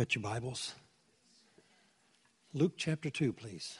got your Bibles? Luke chapter 2, please.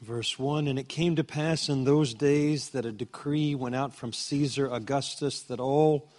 Verse 1 And it came to pass in those days that a decree went out from Caesar Augustus that all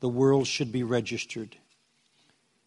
the world should be registered.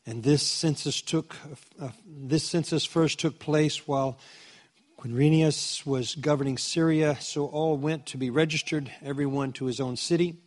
And this census took uh, this census first took place while Quirinius was governing Syria, so all went to be registered, everyone to his own city.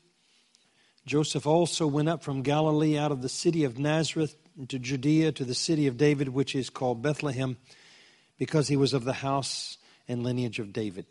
Joseph also went up from Galilee out of the city of Nazareth into Judea to the city of David, which is called Bethlehem, because he was of the house and lineage of David,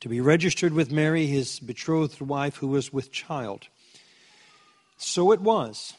to be registered with Mary, his betrothed wife, who was with child. So it was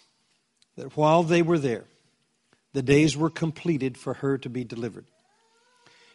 that while they were there, the days were completed for her to be delivered.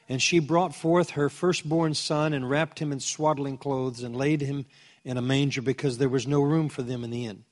And she brought forth her firstborn son and wrapped him in swaddling clothes and laid him in a manger because there was no room for them in the inn.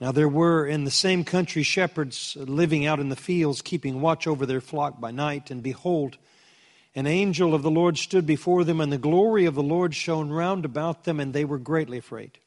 Now there were in the same country shepherds living out in the fields, keeping watch over their flock by night. And behold, an angel of the Lord stood before them, and the glory of the Lord shone round about them, and they were greatly afraid.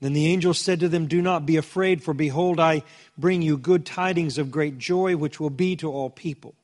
Then the angel said to them, Do not be afraid, for behold, I bring you good tidings of great joy, which will be to all people.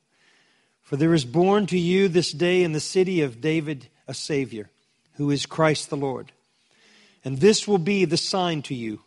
For there is born to you this day in the city of David a Savior, who is Christ the Lord. And this will be the sign to you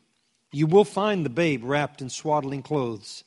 you will find the babe wrapped in swaddling clothes,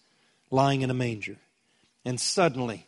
lying in a manger. And suddenly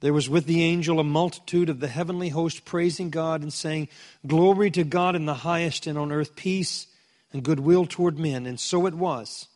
there was with the angel a multitude of the heavenly host praising God and saying, Glory to God in the highest, and on earth peace and goodwill toward men. And so it was,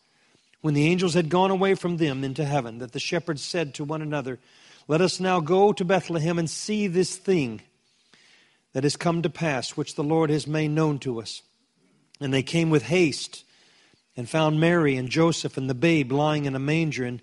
when the angels had gone away from them into heaven, that the shepherds said to one another, Let us now go to Bethlehem and see this thing that has come to pass, which the Lord has made known to us. And they came with haste and found Mary and Joseph and the babe lying in a manger. And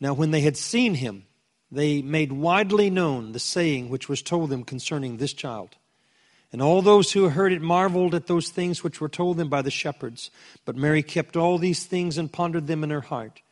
now, when they had seen him, they made widely known the saying which was told them concerning this child. And all those who heard it marveled at those things which were told them by the shepherds. But Mary kept all these things and pondered them in her heart.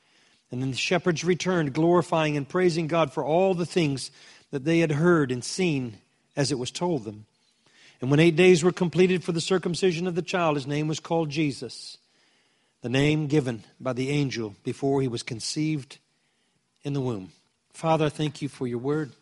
And then the shepherds returned, glorifying and praising God for all the things that they had heard and seen as it was told them. And when eight days were completed for the circumcision of the child, his name was called Jesus the name given by the angel before he was conceived in the womb. Father, I thank you for your word.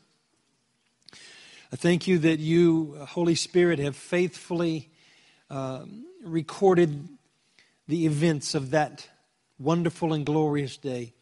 I thank you that you, Holy Spirit, have faithfully uh, recorded the events of that wonderful and glorious day.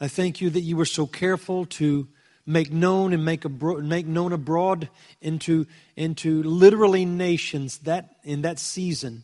I thank you that you were so careful to make known and make, abro- make known abroad into, into literally nations that in that season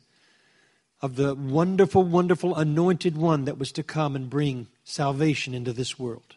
of the wonderful, wonderful anointed one that was to come and bring salvation into this world.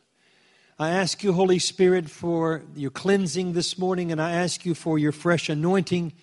I ask you, Holy Spirit, for your cleansing this morning, and I ask you for your fresh anointing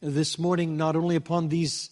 this morning, not only upon these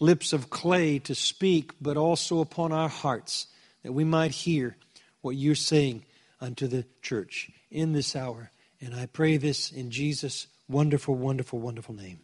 lips of clay to speak, but also upon our hearts, that we might hear what you're saying unto the church in this hour. And I pray this in Jesus' wonderful, wonderful, wonderful name.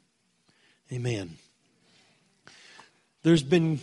Amen. There's been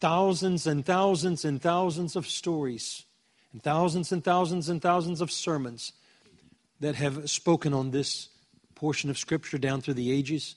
thousands and thousands and thousands of stories, and thousands and thousands and thousands of sermons that have spoken on this portion of Scripture down through the ages.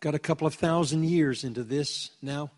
Got a couple of thousand years into this now.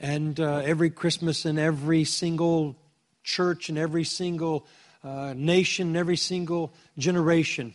And uh, every Christmas and every single church and every single uh, nation, every single generation,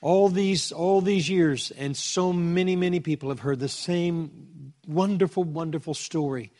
all these, all these years, and so many, many people have heard the same wonderful, wonderful story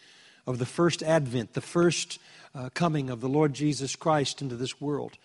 of the first advent, the first uh, coming of the Lord Jesus Christ into this world.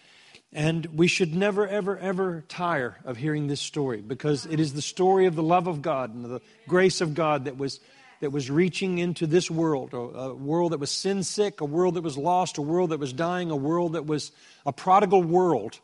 And we should never, ever, ever tire of hearing this story because it is the story of the love of God and the grace of God that was, that was reaching into this world a world that was sin sick, a world that was lost, a world that was dying, a world that was a prodigal world.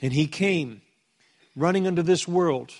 And He came running into this world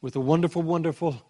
with a wonderful, wonderful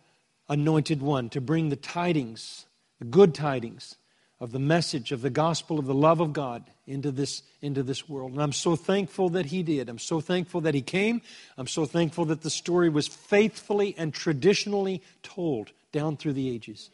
anointed one to bring the tidings, the good tidings of the message of the gospel of the love of God into this, into this world. And I'm so thankful that he did. I'm so thankful that he came. I'm so thankful that the story was faithfully and traditionally told down through the ages.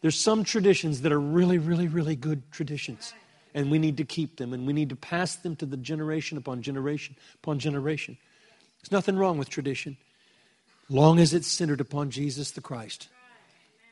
There's some traditions that are really, really, really good traditions. And we need to keep them and we need to pass them to the generation upon generation upon generation. There's nothing wrong with tradition long as it's centered upon Jesus the Christ.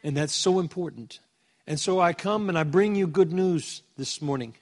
And that's so important. And so I come and I bring you good news this morning,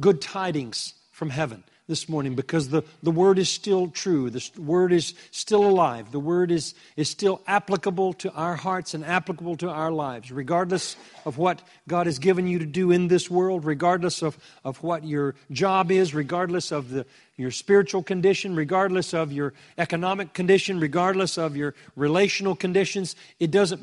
good tidings from heaven this morning because the, the word is still true. The word is still alive. The word is, is still applicable to our hearts and applicable to our lives, regardless of what God has given you to do in this world, regardless of, of what your job is, regardless of the, your spiritual condition, regardless of your economic condition, regardless of your relational conditions. It doesn't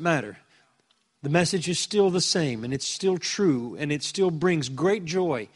matter. The message is still the same, and it's still true, and it still brings great joy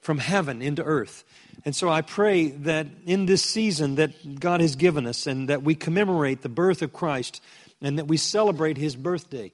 from heaven into earth. And so I pray that in this season that God has given us and that we commemorate the birth of Christ and that we celebrate his birthday.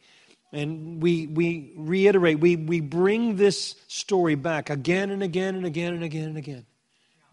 And we, we reiterate, we, we bring this story back again and again and again and again and again.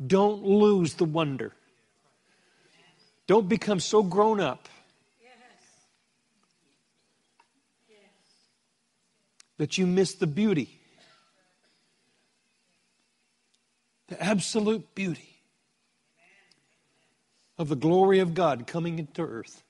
Don't lose the wonder. Don't become so grown up that you miss the beauty the absolute beauty of the glory of God coming into earth.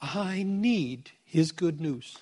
I need His good news.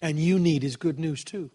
And you need His good news too.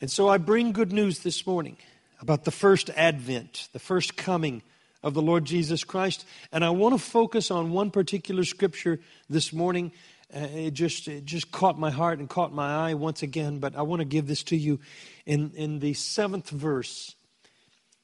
And so I bring good news this morning about the first advent, the first coming of the Lord Jesus Christ. And I want to focus on one particular scripture this morning uh, it just it just caught my heart and caught my eye once again. But I want to give this to you in in the seventh verse,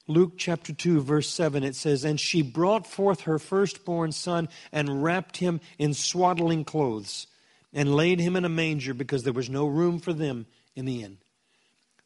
Luke chapter two, verse seven. It says, "And she brought forth her firstborn son and wrapped him in swaddling clothes, and laid him in a manger because there was no room for them in the inn."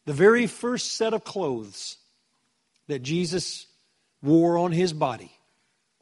The very first set of clothes that Jesus wore on his body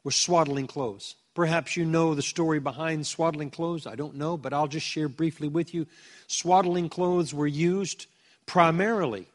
were swaddling clothes. Perhaps you know the story behind swaddling clothes. I don't know, but I'll just share briefly with you. Swaddling clothes were used primarily,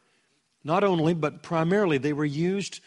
not only, but primarily, they were used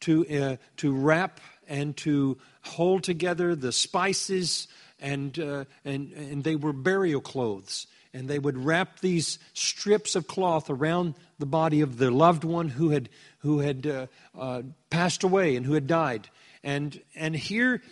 to, uh, to wrap and to hold together the spices, and, uh, and, and they were burial clothes. And they would wrap these strips of cloth around the body of the loved one who had, who had uh, uh passed away and who had died. And, and here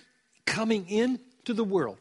coming into the world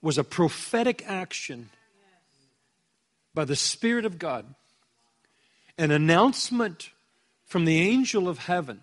was a prophetic action by the Spirit of God, an announcement from the angel of heaven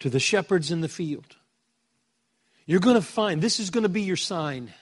to the shepherds in the field. You're going to find this is going to be your sign.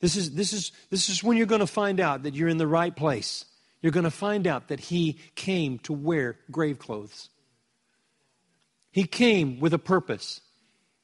This is, this, is, this is when you're going to find out that you're in the right place. You're going to find out that he came to wear grave clothes. He came with a purpose.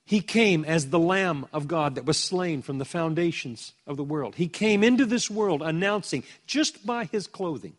He came as the Lamb of God that was slain from the foundations of the world. He came into this world announcing, just by his clothing,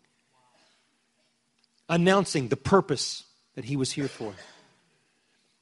announcing the purpose that he was here for.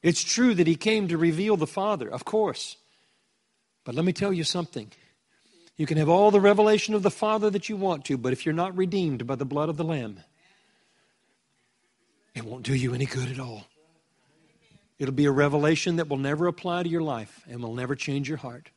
It's true that he came to reveal the Father, of course. But let me tell you something. You can have all the revelation of the Father that you want to, but if you're not redeemed by the blood of the Lamb, it won't do you any good at all. It'll be a revelation that will never apply to your life and will never change your heart.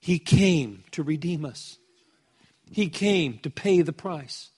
He came to redeem us, He came to pay the price.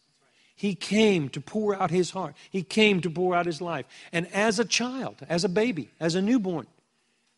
He came to pour out His heart, He came to pour out His life. And as a child, as a baby, as a newborn,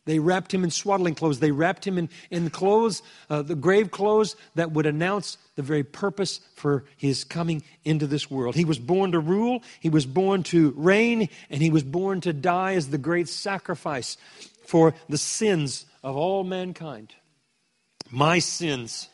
they wrapped him in swaddling clothes. They wrapped him in, in clothes, uh, the grave clothes that would announce the very purpose for his coming into this world. He was born to rule, he was born to reign, and he was born to die as the great sacrifice for the sins of all mankind. My sins,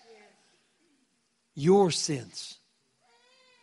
your sins,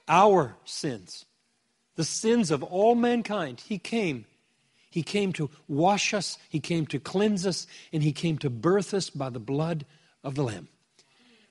our sins, the sins of all mankind. He came he came to wash us, He came to cleanse us, and He came to birth us by the blood of the Lamb.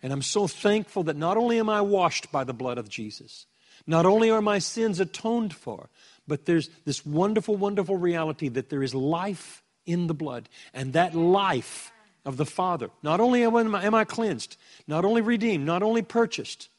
And I'm so thankful that not only am I washed by the blood of Jesus, not only are my sins atoned for, but there's this wonderful, wonderful reality that there is life in the blood. And that life of the Father, not only am I, am I cleansed, not only redeemed, not only purchased,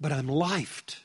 but I'm lifed.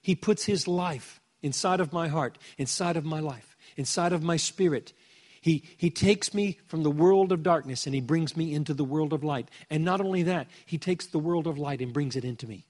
He puts His life inside of my heart, inside of my life, inside of my spirit. He, he takes me from the world of darkness and he brings me into the world of light. And not only that, he takes the world of light and brings it into me.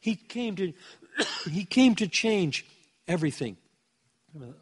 He came to, he came to change everything.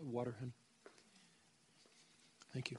Water, honey. Thank you.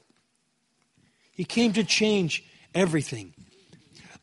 He came to change everything.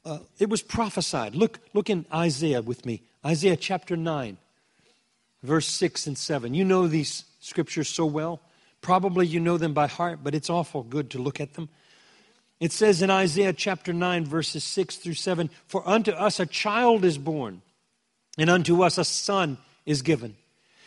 Uh, it was prophesied. Look, look in Isaiah with me. Isaiah chapter 9, verse 6 and 7. You know these scriptures so well. Probably you know them by heart, but it's awful good to look at them. It says in Isaiah chapter 9, verses 6 through 7 For unto us a child is born, and unto us a son is given.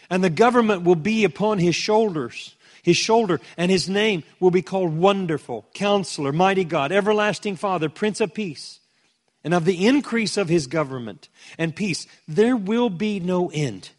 And the government will be upon his shoulders, his shoulder, and his name will be called Wonderful, Counselor, Mighty God, Everlasting Father, Prince of Peace. And of the increase of his government and peace, there will be no end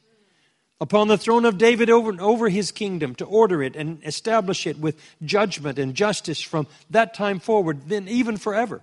upon the throne of David over and over his kingdom to order it and establish it with judgment and justice from that time forward, then even forever.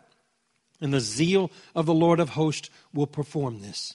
And the zeal of the Lord of hosts will perform this.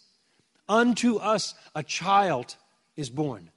Unto us a child is born,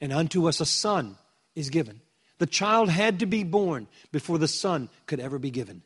and unto us a son is given. The child had to be born before the son could ever be given.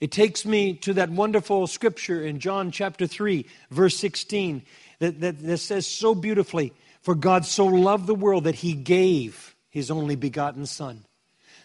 It takes me to that wonderful scripture in John chapter 3, verse 16 that, that, that says so beautifully For God so loved the world that he gave his only begotten Son,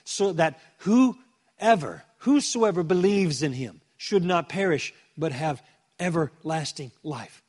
so that whoever, whosoever believes in him should not perish, but have everlasting life.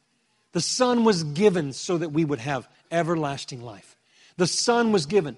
The Son was given so that we would have everlasting life. The Son was given,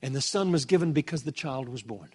and the Son was given because the child was born.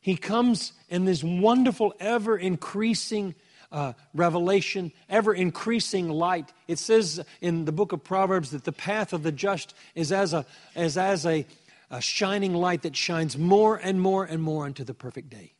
He comes in this wonderful, ever increasing uh, revelation, ever increasing light. It says in the book of Proverbs that the path of the just is as a, is as a, a shining light that shines more and more and more unto the perfect day.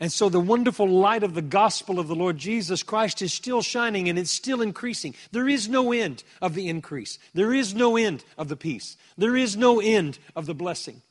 And so the wonderful light of the gospel of the Lord Jesus Christ is still shining and it's still increasing. There is no end of the increase. There is no end of the peace. There is no end of the blessing.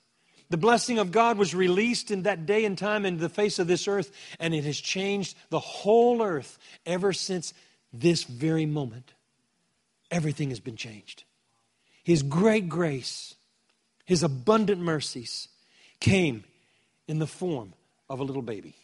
The blessing of God was released in that day and time into the face of this earth, and it has changed the whole earth ever since this very moment. Everything has been changed. His great grace, His abundant mercies came in the form of a little baby.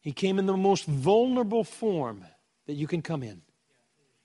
He came in the most vulnerable form that you can come in.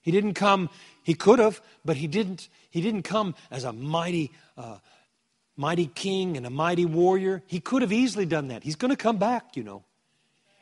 He didn't come, he could have, but he didn't. He didn't come as a mighty, uh, mighty king and a mighty warrior. He could have easily done that. He's going to come back, you know.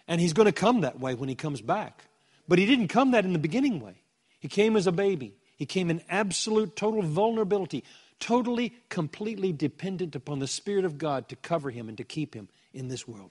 And he's going to come that way when he comes back. But he didn't come that in the beginning way. He came as a baby. He came in absolute, total vulnerability, totally, completely dependent upon the Spirit of God to cover him and to keep him in this world.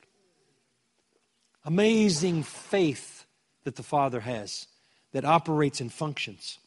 Amazing faith that the Father has that operates and functions.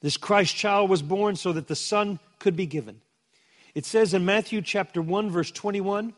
This Christ child was born so that the Son could be given. It says in Matthew chapter 1, verse 21,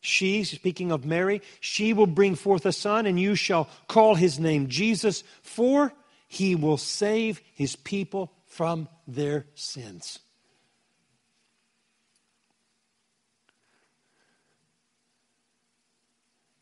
she, speaking of Mary, she will bring forth a son, and you shall call his name Jesus, for he will save his people from their sins.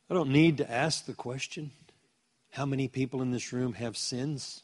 I don't need to ask the question how many people in this room have sins?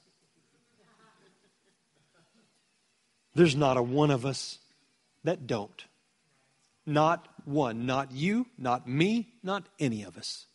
There's not a one of us that don't. Not one. Not you, not me, not any of us.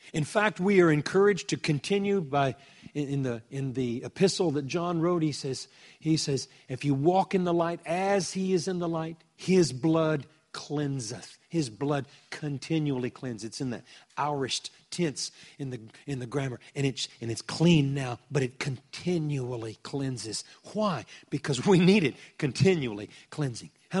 In fact, we are encouraged to continue by in the in the epistle that John wrote, he says, he says, if you walk in the light as he is in the light, his blood cleanseth. His blood continually cleanses. It's in the aorist tense in the in the grammar, and it's and it's clean now, but it continually cleanses. Why? Because we need it continually cleansing. How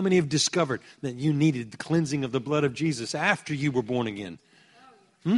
many have discovered that you needed the cleansing of the blood of Jesus after you were born again? Hmm?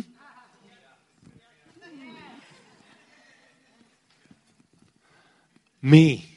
Me.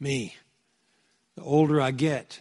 Me. The older I get,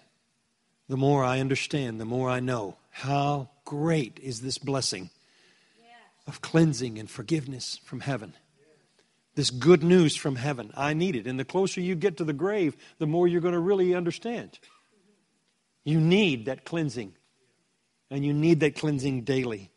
the more I understand, the more I know how great is this blessing of cleansing and forgiveness from heaven. This good news from heaven. I need it. And the closer you get to the grave, the more you're going to really understand. You need that cleansing. And you need that cleansing daily.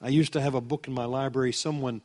I used to have a book in my library. Someone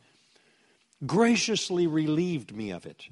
graciously relieved me of it.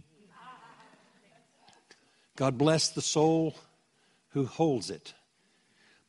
God bless the soul who holds it.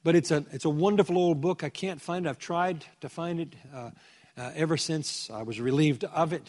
But it's a, it's a wonderful old book. I can't find it. I've tried to find it uh, uh, ever since I was relieved of it.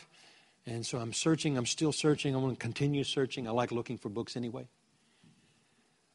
And so I'm searching. I'm still searching. I'm going to continue searching. I like looking for books anyway.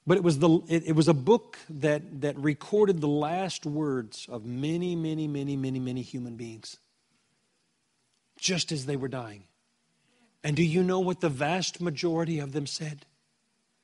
But it was, the, it, it was a book that, that recorded the last words of many, many, many, many, many human beings just as they were dying. And do you know what the vast majority of them said?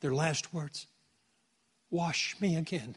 Their last words Wash me again,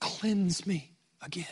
cleanse me again.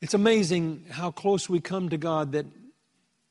It's amazing how close we come to God that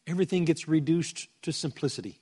everything gets reduced to simplicity.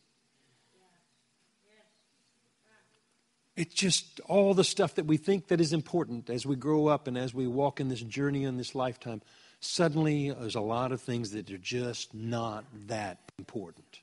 It's just all the stuff that we think that is important as we grow up and as we walk in this journey in this lifetime. Suddenly, there's a lot of things that are just not that important.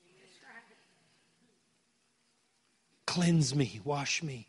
Cleanse me, wash me.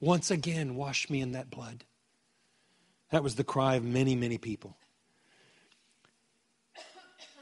Once again, wash me in that blood. That was the cry of many, many people.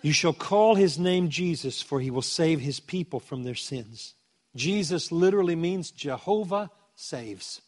You shall call his name Jesus, for he will save his people from their sins. Jesus literally means Jehovah saves.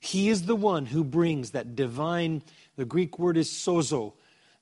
He is the one who brings that divine, the Greek word is sozo,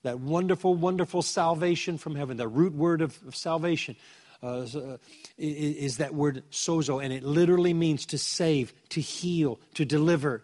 that wonderful, wonderful salvation from heaven. The root word of, of salvation uh, uh is, is that word sozo, and it literally means to save, to heal, to deliver,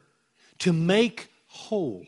to make whole.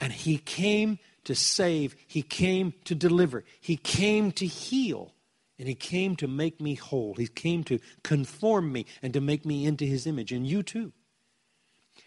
And he came to save, He came to deliver, He came to heal, and He came to make me whole. He came to conform me and to make me into His image, and you too.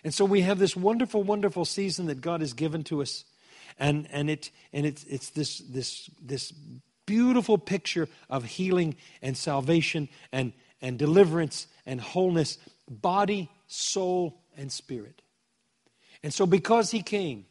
And so we have this wonderful, wonderful season that God has given to us. And, and, it, and it's, it's this, this, this beautiful picture of healing and salvation and, and deliverance and wholeness, body, soul, and spirit. And so, because He came,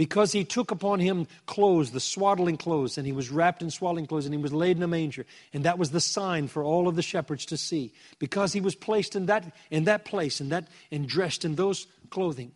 because he took upon him clothes, the swaddling clothes, and he was wrapped in swaddling clothes, and he was laid in a manger. And that was the sign for all of the shepherds to see. Because he was placed in that, in that place and, that, and dressed in those clothing,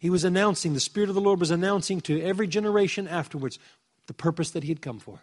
he was announcing, the Spirit of the Lord was announcing to every generation afterwards the purpose that he had come for.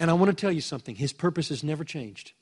And I want to tell you something his purpose has never changed.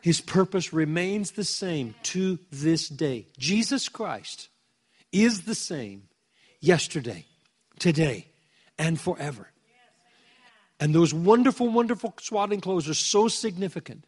His purpose remains the same to this day. Jesus Christ is the same yesterday, today, and forever. And those wonderful, wonderful swaddling clothes are so significant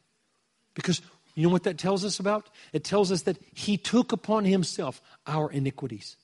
because you know what that tells us about? It tells us that He took upon Himself our iniquities.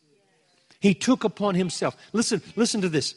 He took upon Himself. Listen, listen to this.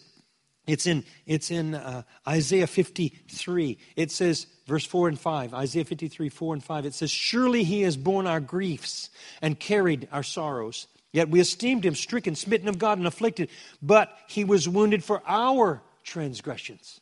It's in, it's in uh, Isaiah 53. It says, verse 4 and 5, Isaiah 53, 4 and 5, it says, Surely he has borne our griefs and carried our sorrows. Yet we esteemed him stricken, smitten of God, and afflicted, but he was wounded for our transgressions.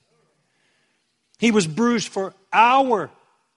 He was bruised for our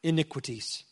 iniquities.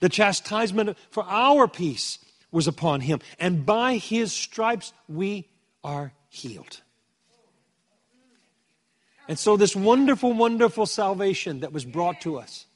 The chastisement for our peace was upon him, and by his stripes we are healed. And so, this wonderful, wonderful salvation that was brought to us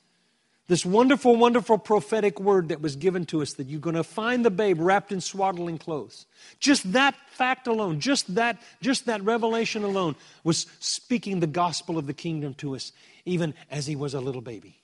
this wonderful, wonderful prophetic word that was given to us that you're going to find the babe wrapped in swaddling clothes. Just that fact alone, just that, just that revelation alone was speaking the gospel of the kingdom to us, even as he was a little baby.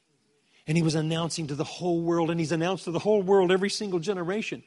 And he was announcing to the whole world, and he's announced to the whole world every single generation.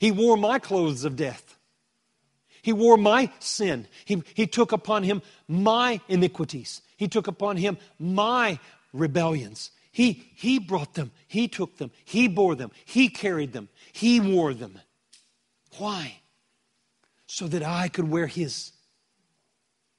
He wore my clothes of death. He wore my sin. He, he took upon him my iniquities. He took upon him my rebellions. He, he brought them, He took them, He bore them, He carried them, He wore them. Why? So that I could wear His.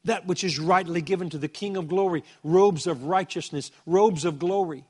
That which is rightly given to the King of glory robes of righteousness, robes of glory.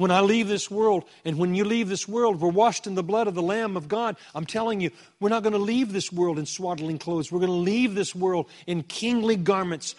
When I leave this world, and when you leave this world, we're washed in the blood of the Lamb of God. I'm telling you, we're not going to leave this world in swaddling clothes. We're going to leave this world in kingly garments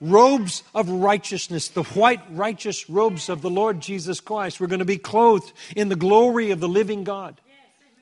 robes of righteousness, the white righteous robes of the Lord Jesus Christ. We're going to be clothed in the glory of the living God.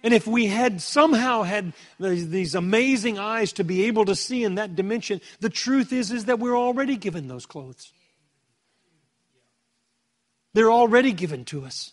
And if we had somehow had these amazing eyes to be able to see in that dimension, the truth is, is that we're already given those clothes. They're already given to us.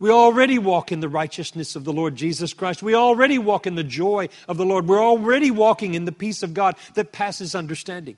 We already walk in the righteousness of the Lord Jesus Christ. We already walk in the joy of the Lord. We're already walking in the peace of God that passes understanding.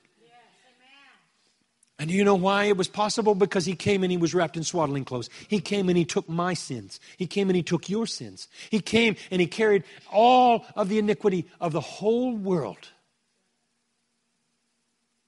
And do you know why it was possible? Because he came and he was wrapped in swaddling clothes. He came and he took my sins. He came and he took your sins. He came and he carried all of the iniquity of the whole world.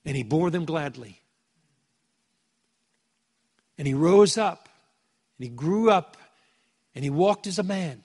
And he bore them gladly. And he rose up, and he grew up, and he walked as a man.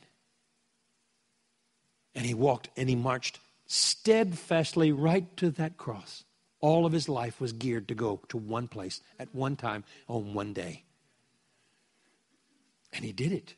And he walked and he marched steadfastly right to that cross. All of his life was geared to go to one place at one time on one day. And he did it.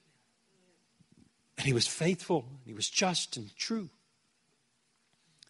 And he was faithful, and he was just and true.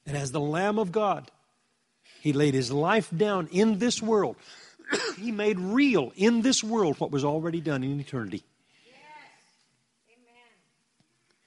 And as the Lamb of God, he laid his life down in this world. He made real in this world what was already done in eternity.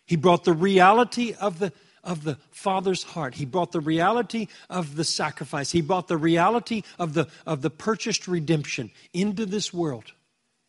He brought the reality of the of the Father's heart. He brought the reality of the sacrifice. He brought the reality of the, of the purchased redemption into this world.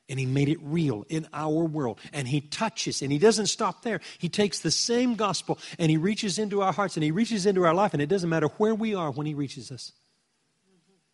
And he made it real in our world. And he touches, and he doesn't stop there. He takes the same gospel and he reaches into our hearts and he reaches into our life. And it doesn't matter where we are when he reaches us.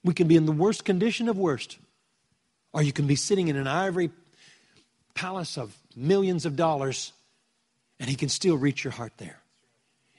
We can be in the worst condition of worst, or you can be sitting in an ivory palace of millions of dollars, and he can still reach your heart there.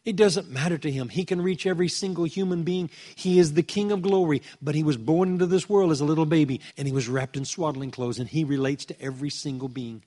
It doesn't matter to him. He can reach every single human being. He is the King of glory, but he was born into this world as a little baby and he was wrapped in swaddling clothes and he relates to every single being.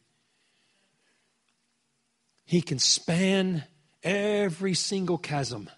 He can span every single chasm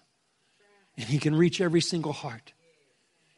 and he can reach every single heart.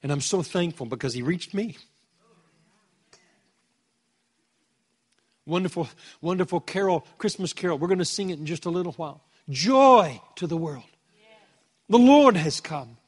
And I'm so thankful because he reached me. Wonderful, wonderful carol, Christmas carol. We're going to sing it in just a little while joy to the world. The Lord has come.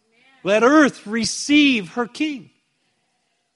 Let earth receive her King.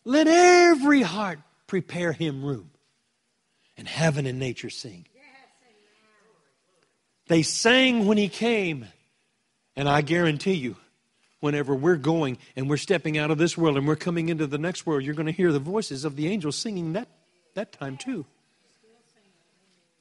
Let every heart prepare him room. And heaven and nature sing. They sang when he came. And I guarantee you, whenever we're going and we're stepping out of this world and we're coming into the next world, you're going to hear the voices of the angels singing that, that time too.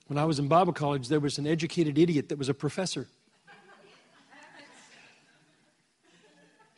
When I was in Bible college, there was an educated idiot that was a professor.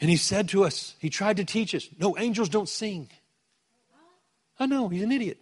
And he said to us, he tried to teach us, no, angels don't sing. I know, he's an idiot.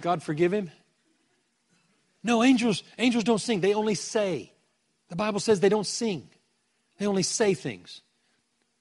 God forgive him. No, angels, angels don't sing, they only say. The Bible says they don't sing. They only say things.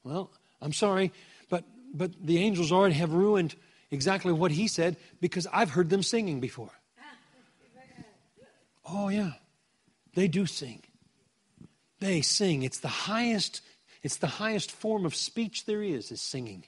Well, I'm sorry, but but the angels already have ruined exactly what he said because I've heard them singing before. Oh, yeah. They do sing. They sing. It's the highest, it's the highest form of speech there is, is singing.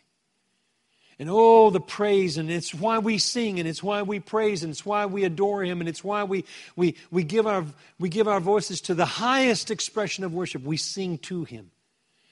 And oh, the praise, and it's why we sing, and it's why we praise, and it's why we adore Him, and it's why we, we, we, give, our, we give our voices to the highest expression of worship. We sing to Him.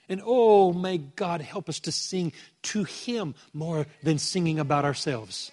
And oh, may God help us to sing to Him more than singing about ourselves.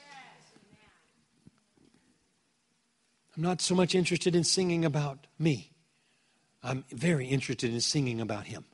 I'm not so much interested in singing about me. I'm very interested in singing about Him,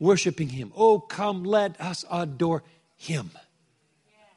worshiping Him. Oh, come, let us adore Him.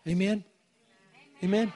Amen? Amen?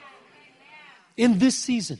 In this season,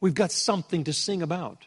we've got something to sing about.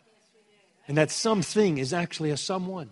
And that something is actually a someone.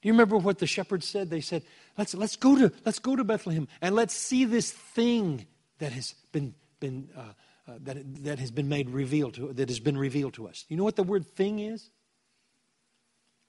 Do you remember what the shepherds said? They said, let's, let's, go to, let's go to Bethlehem and let's see this thing that has been been uh, uh, that, that has been made revealed to that has been revealed to us. You know what the word thing is?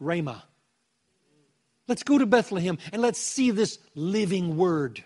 Rhema. Let's go to Bethlehem and let's see this living word.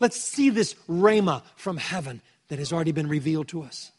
Let's see this Rhema from heaven that has already been revealed to us.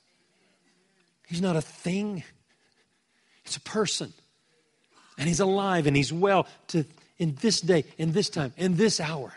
He's not a thing, it's a person. And he's alive and he's well to in this day, in this time, in this hour.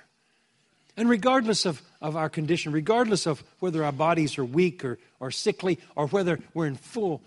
And regardless of, of our condition, regardless of whether our bodies are weak or, or sickly or whether we're in full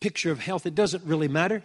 picture of health, it doesn't really matter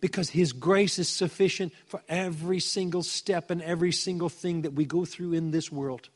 because His grace is sufficient for every single step and every single thing that we go through in this world.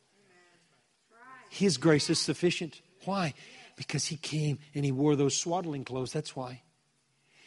His grace is sufficient. Why? Because He came and He wore those swaddling clothes. That's why.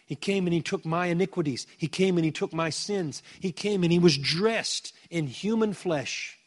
He came and He took my iniquities. He came and He took my sins. He came and He was dressed in human flesh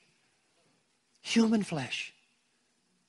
human flesh.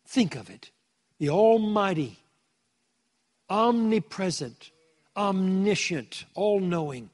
Think of it. The Almighty, omnipresent, omniscient, all knowing,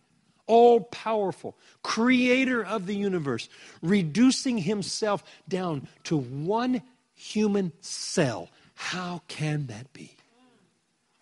all powerful, creator of the universe, reducing himself down to one human cell. How can that be?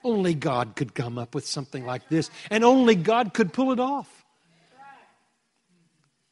Only God could come up with something like this, and only God could pull it off.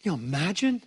you imagine?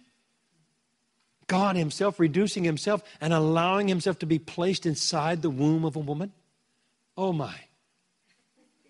God Himself reducing Himself and allowing Himself to be placed inside the womb of a woman? Oh my.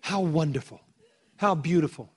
How wonderful. How beautiful.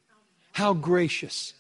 How gracious.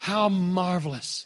How marvelous.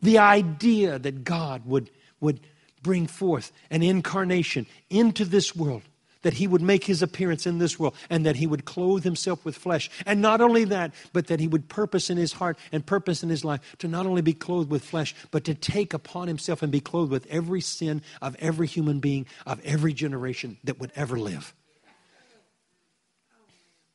The idea that God would, would bring forth an incarnation into this world that he would make his appearance in this world and that he would clothe himself with flesh. And not only that, but that he would purpose in his heart and purpose in his life to not only be clothed with flesh, but to take upon himself and be clothed with every sin of every human being of every generation that would ever live.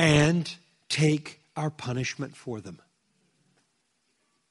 And take our punishment for them.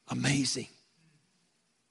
Amazing.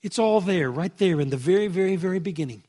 It's all there, right there in the very, very, very beginning.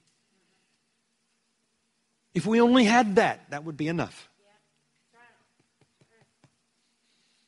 If we only had that, that would be enough.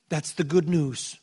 That's the good news.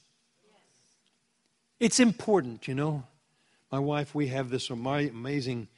It's important, you know. My wife, we have this amazing,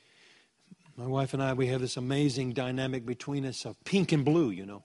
my wife and I, we have this amazing dynamic between us of pink and blue, you know.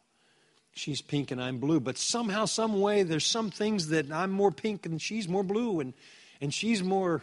She's pink and I'm blue, but somehow, some way, there's some things that I'm more pink and she's more blue, and, and she's more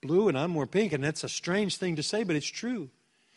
blue and I'm more pink, and that's a strange thing to say, but it's true.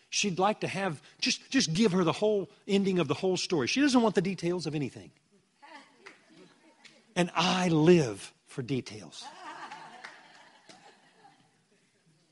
She'd like to have, just, just give her the whole ending of the whole story. She doesn't want the details of anything. And I live for details.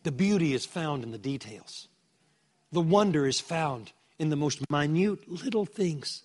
The beauty is found in the details. The wonder is found in the most minute little things.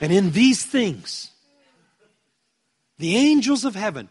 And in these things, the angels of heaven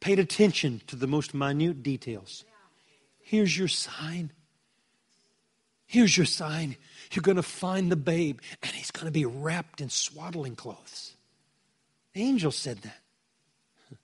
paid attention to the most minute details. Here's your sign. Here's your sign. You're going to find the babe, and he's going to be wrapped in swaddling clothes. The angel said that.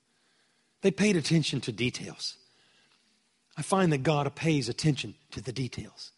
They paid attention to details. I find that God pays attention to the details.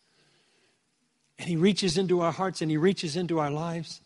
And He reaches into our hearts and He reaches into our lives.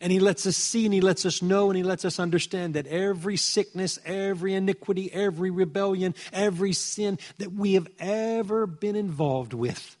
And He lets us see and He lets us know and He lets us understand that every sickness, every iniquity, every rebellion, every sin that we have ever been involved with,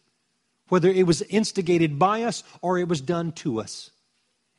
whether it was instigated by us or it was done to us,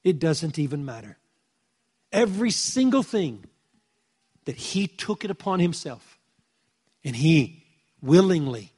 it doesn't even matter. Every single thing that He took it upon Himself and He willingly,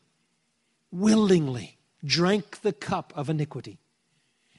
willingly drank the cup of iniquity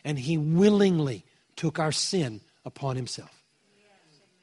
and He willingly took our sin upon himself.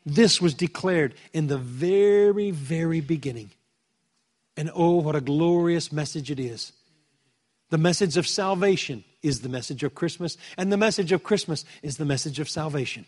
This was declared in the very, very beginning. And oh, what a glorious message it is. The message of salvation is the message of Christmas, and the message of Christmas is the message of salvation.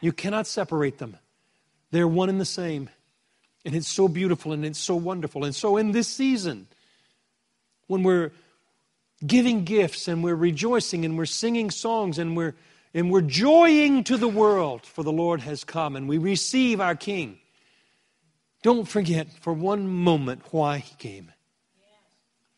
You cannot separate them, they're one and the same. And it's so beautiful and it's so wonderful. And so, in this season, when we're giving gifts and we're rejoicing and we're singing songs and we're and we're joying to the world, for the Lord has come, and we receive our King. Don't forget for one moment why he came.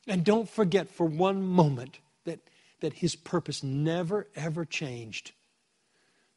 And don't forget for one moment that, that his purpose never, ever changed.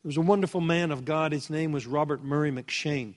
There was a wonderful man of God. His name was Robert Murray M'Cheyne.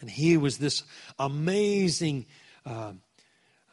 And he was this amazing, uh,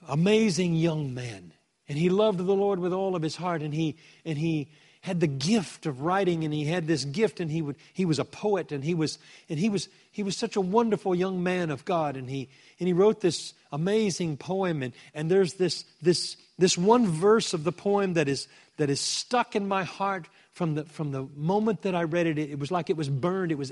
amazing young man. And he loved the Lord with all of his heart. And he, and he, had the gift of writing and he had this gift and he would he was a poet and he was and he was he was such a wonderful young man of God and he and he wrote this amazing poem and and there's this this this one verse of the poem that is that is stuck in my heart from the from the moment that I read it. It was like it was burned. It was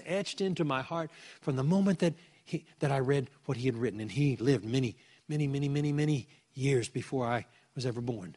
etched into my heart from the moment that he that I read what he had written. And he lived many many many many many years before I was ever born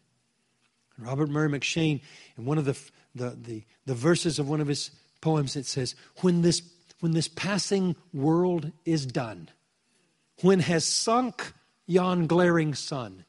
Robert Murray M'Cheyne, in one of the, the, the, the verses of one of his poems, it says, when this, when this passing world is done, when has sunk yon glaring sun,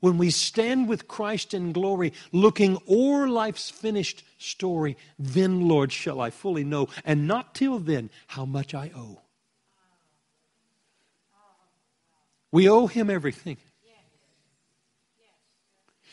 when we stand with Christ in glory, looking o'er life's finished story, then, Lord, shall I fully know, and not till then, how much I owe. We owe him everything.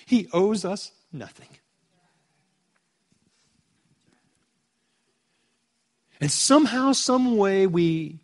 He owes us nothing. And somehow, some way, we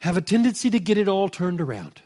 have a tendency to get it all turned around.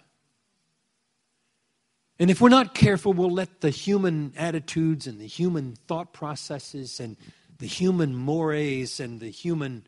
And if we're not careful, we'll let the human attitudes and the human thought processes and the human mores and the human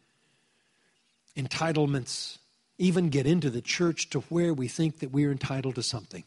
entitlements even get into the church to where we think that we're entitled to something.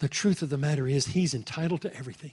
The truth of the matter is, He's entitled to everything.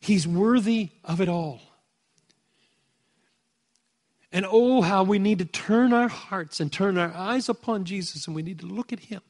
He's worthy of it all. And oh, how we need to turn our hearts and turn our eyes upon Jesus, and we need to look at Him.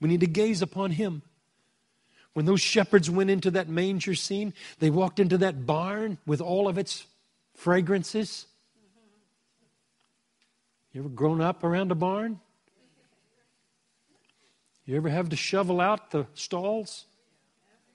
We need to gaze upon Him. When those shepherds went into that manger scene, they walked into that barn with all of its fragrances. You ever grown up around a barn? You ever have to shovel out the stalls?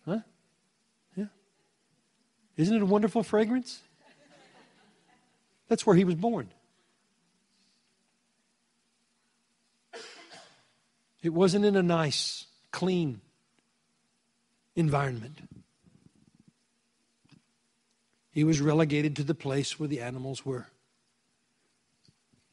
Huh? Yeah. Isn't it a wonderful fragrance? That's where he was born. It wasn't in a nice, clean environment. He was relegated to the place where the animals were.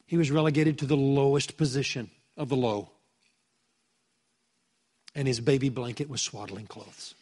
He was relegated to the lowest position of the low and his baby blanket was swaddling clothes.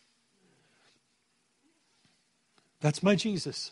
That's my Jesus.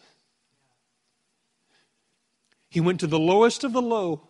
He went to the lowest of the low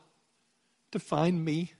to find me.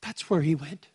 That's where he went.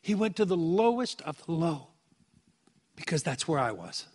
He went to the lowest of the low because that's where I was.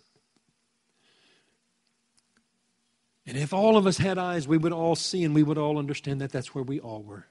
And if all of us had eyes, we would all see and we would all understand that that's where we all were.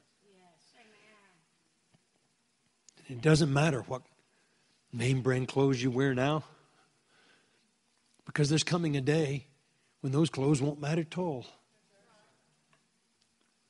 It doesn't matter what name brand clothes you wear now, because there's coming a day when those clothes won't matter at all.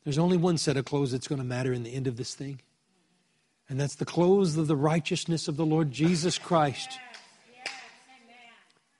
There's only one set of clothes that's going to matter in the end of this thing, and that's the clothes of the righteousness of the Lord Jesus Christ.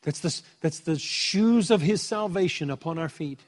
That's the, that's the shoes of his salvation upon our feet.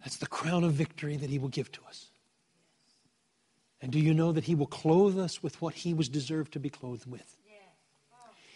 That's the crown of victory that He will give to us. And do you know that He will clothe us with what He was deserved to be clothed with?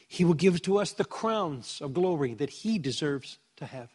He will give to us the crowns of glory that He deserves to have.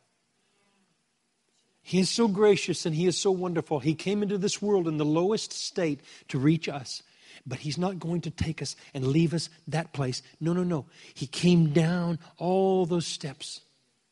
He is so gracious and He is so wonderful. He came into this world in the lowest state to reach us. But He's not going to take us and leave us that place. No, no, no. He came down all those steps.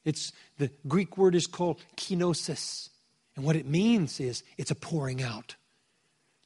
It's the Greek word is called kenosis. And what it means is it's a pouring out.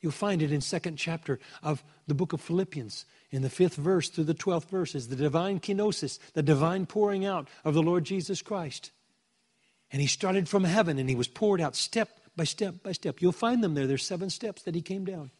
You'll find it in second chapter of the book of Philippians. In the fifth verse through the twelfth verse is the divine kenosis, the divine pouring out of the Lord Jesus Christ. And he started from heaven and he was poured out step by step by step. You'll find them there. There's seven steps that he came down.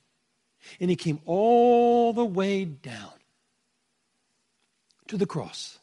And he came all the way down to the cross.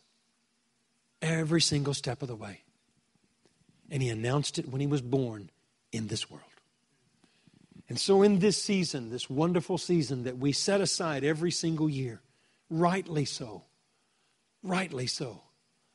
Every single step of the way. And he announced it when he was born in this world. And so, in this season, this wonderful season that we set aside every single year, rightly so, rightly so.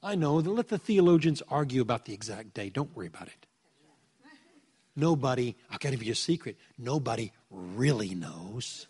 I know that let the theologians argue about the exact day. Don't worry about it. Nobody, I'll give you a secret, nobody really knows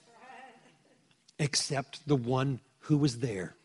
except the one who was there.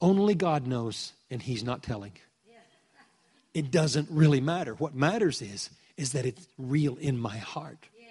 Only God knows, and He's not telling it doesn't really matter. What matters is, is that it's real in my heart. Yes.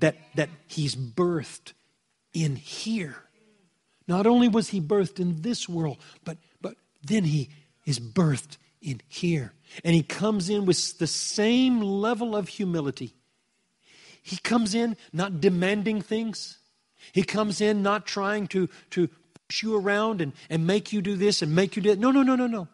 That, that he's birthed in here. Not only was he birthed in this world, but, but then he is birthed in here. And he comes in with the same level of humility. He comes in not demanding things. He comes in not trying to, to push you around and, and make you do this and make you do that. No, no, no, no, no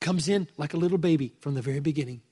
comes in like a little baby from the very beginning.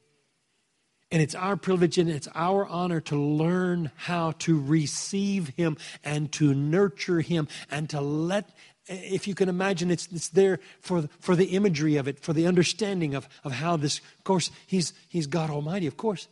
And it's our privilege and it's our honor to learn how to receive Him and to nurture Him and to let, if you can imagine, it's, it's there for, for the imagery of it, for the understanding of, of how this, of course, he's, he's God Almighty, of course.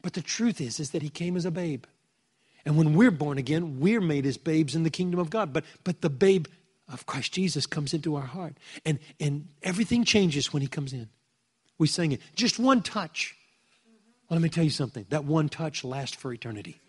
But the truth is, is that He came as a babe. And when we're born again, we're made as babes in the kingdom of God. But, but the babe of Christ Jesus comes into our heart. And, and everything changes when he comes in. We sing it. Just one touch. Well, let me tell you something. That one touch lasts for eternity.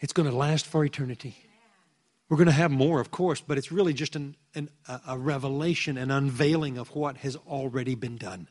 It's going to last for eternity. We're going to have more, of course, but it's really just an, an, a revelation, an unveiling of what has already been done.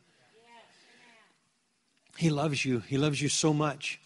He loves you. He loves you so much.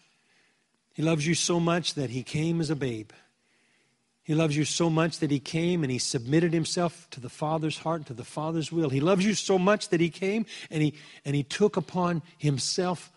He loves you so much that he came as a babe. He loves you so much that he came and he submitted himself to the Father's heart, to the Father's will. He loves you so much that he came and he, and he took upon himself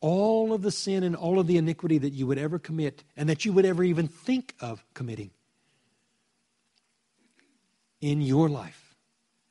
all of the sin and all of the iniquity that you would ever commit and that you would ever even think of committing in your life,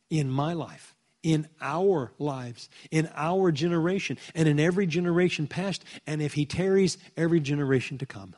in my life, in our lives, in our generation, and in every generation past, and if he tarries, every generation to come.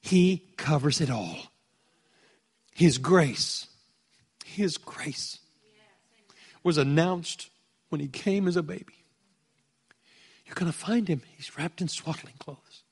He covers it all. His grace, His grace was announced when He came as a baby. You're going to find Him. He's wrapped in swaddling clothes.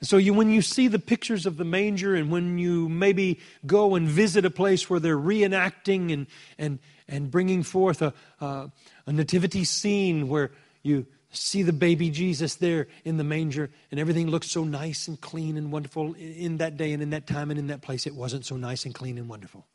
And so you, when you see the pictures of the manger and when you maybe go and visit a place where they're reenacting and, and, and bringing forth a, a, a nativity scene where you see the baby Jesus there in the manger and everything looked so nice and clean and wonderful in that day and in that time and in that place, it wasn't so nice and clean and wonderful.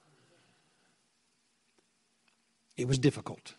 It was difficult.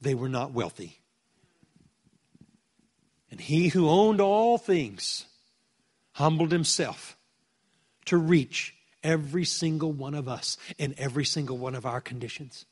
They were not wealthy. And he who owned all things humbled himself to reach every single one of us in every single one of our conditions.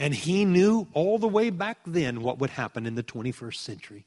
And he knew all the way back then what would happen in the 21st century.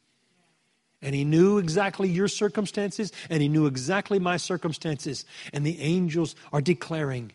And he knew exactly your circumstances, and he knew exactly my circumstances. And the angels are declaring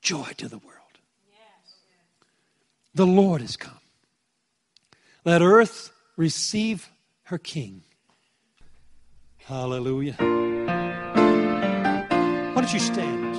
joy to the world. The Lord has come. Let earth receive her king. Hallelujah. Why don't you stand?